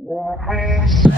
Yes.